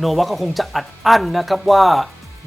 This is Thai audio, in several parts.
โนวัคก็คงจะอัดอั้นนะครับว่า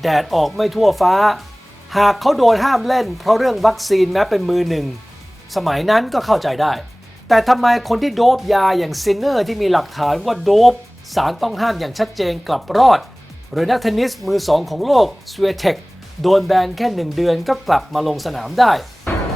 แดดออกไม่ทั่วฟ้า หากเขาโดนห้ามเล่น เพราะเรื่องวัคซีนแม้เป็นมือหนึ่ง สมัยนั้นก็เข้าใจได้ แต่ทำไมคนที่โดบยาอย่างซินเนอร์ที่มีหลักฐานว่าโดบสารต้องห้ามอย่างชัดเจนกลับรอด หรือนักเทนนิสมือสองของโลกสวีเทคโดนแบนแค่หนึ่งเดือนก็กลับมาลงสนามได้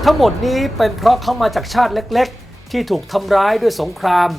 ทั้งหมดนี้เป็นเพราะเขามาจากชาติเล็กๆ ที่ถูกทำร้ายด้วยสงคราม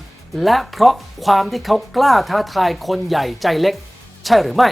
และเพราะความที่เขากล้าท้าทายคนใหญ่ใจเล็ก ใช่หรือไม่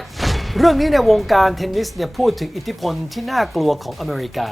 เรื่องนี้ในวงการเทนนิสเนี่ยพูดถึงอิทธิพลที่น่ากลัวของอเมริกา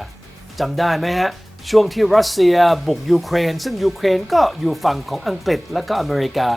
จำได้ไหมฮะ ช่วงที่รัสเซียบุกยูเครน ซึ่งยูเครนก็อยู่ฝั่งของอังกฤษและก็อเมริกา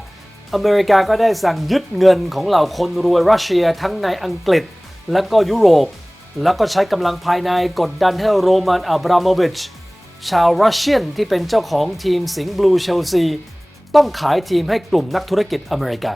อเมริกาก็ได้สั่งยึดเงินของเหล่าคนรวยรัสเซียทั้งในอังกฤษ และก็ยุโรป แล้วก็ใช้กำลังภายในกดดันให้โรมันอับราโมวิชชาวรัสเซียนที่เป็นเจ้าของทีมสิงห์บลูเชลซี ต้องขายทีมให้กลุ่มนักธุรกิจอเมริกา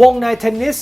วงในเทนนิส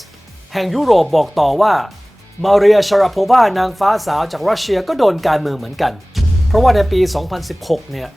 แห่งยุโรปบอกต่อว่ามาเรียชาราโพวานางฟ้าสาวจากรัสเซียก็โดนการเมืองเหมือนกัน เพราะว่าในปี 2016 เนี่ย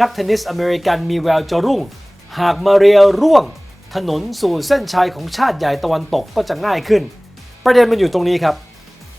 นักเทนนิสอเมริกันมีแววจะรุ่ง หากมาเรียร่วง ถนนสู่เส้นชัยของชาติใหญ่ตะวันตกก็จะง่ายขึ้น ประเด็นมันอยู่ตรงนี้ครับ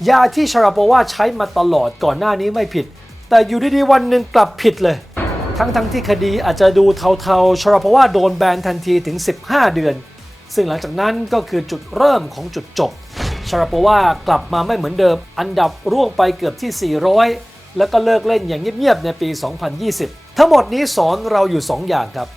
ยาที่ชาราโปวาใช้มาตลอดก่อนหน้านี้ไม่ผิด แต่อยู่ดีๆวันหนึ่งกลับผิดเลย ทั้งๆทที่คดีอาจจะดูเทาๆชาราโปวาโดนแบนทันทีถึง 15 เดือน ซึ่งหลังจากนั้นก็คือจุดเริ่มของจุดจบชาราโปวากลับมาไม่เหมือนเดิม อันดับร่วงไปเกือบที่ 400 แล้วก็เลิกเล่นอย่างเงียบๆในปี 2020 ทั้งหมดนี้สอนเราอยู่ 2 อย่างครับ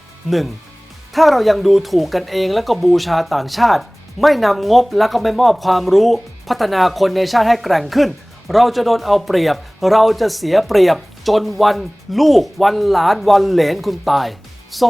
1. ถ้าเรายังดูถูกกันเองแล้วก็บูชาต่างชาติ ไม่นำงบแล้วก็ไม่มอบความรู้ พัฒนาคนในชาติให้แกร่งขึ้น เราจะโดนเอาเปรียบ เราจะเสียเปรียบจนวันลูกวันหลานวันเหลนคุณตาย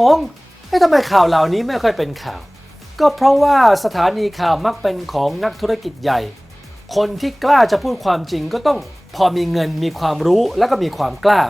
2. ให้ทำไมข่าวเหล่านี้ไม่ค่อยเป็นข่าว ก็เพราะว่าสถานีข่าวมักเป็นของนักธุรกิจใหญ่ คนที่กล้าจะพูดความจริงก็ต้องพอมีเงินมีความรู้และก็มีความกล้า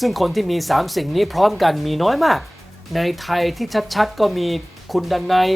ซึ่งคนที่มี 3 สิ่งนี้พร้อมกันมีน้อยมาก ในไทยที่ชัดๆ ก็มีคุณดันไนย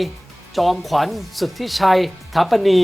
จอมขวัญสุทธิชัยถาปนี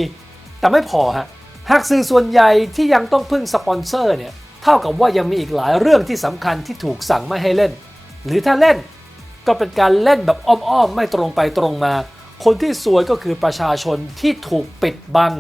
แต่ไม่พอฮะ หากสื่อส่วนใหญ่ที่ยังต้องพึ่งสปอนเซอร์เนี่ยเท่ากับว่ายังมีอีกหลายเรื่องที่สำคัญที่ถูกสั่งไม่ให้เล่น หรือถ้าเล่นก็เป็นการเล่นแบบอ้อมๆ ไม่ตรงไปตรงมา คนที่ซวยก็คือประชาชนที่ถูกปิดบัง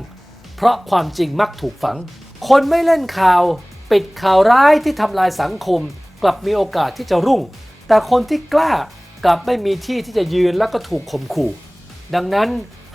เพราะความจริงมักถูกฝัง คนไม่เล่นข่าว ปิดข่าวร้ายที่ทำลายสังคม กลับมีโอกาสที่จะรุ่ง แต่คนที่กล้ากลับไม่มีที่ที่จะยืนแล้วก็ถูกข่มขู่ ดังนั้น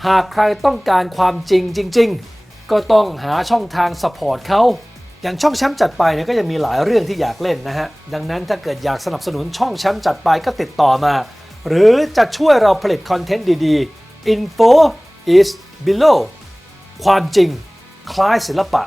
หากใครต้องการความจริงจริง ๆ ก็ต้องหาช่องทางสปอร์ตเขาอย่างช่องแชมป์จัดไปเนี่ยก็ยังมีหลายเรื่องที่อยากเล่นนะฮะ ดังนั้นถ้าเกิดอยากสนับสนุนช่องแชมป์จัดไปก็ติดต่อมา หรือจะช่วยเราผลิตคอนเทนต์ดีๆ info is below ความจริงคล้ายศิลปะ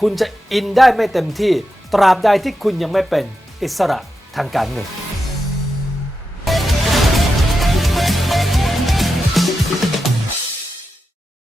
คุณจะอินได้ไม่เต็มที่ ตราบใดที่คุณยังไม่เป็นอิสระทางการเงิน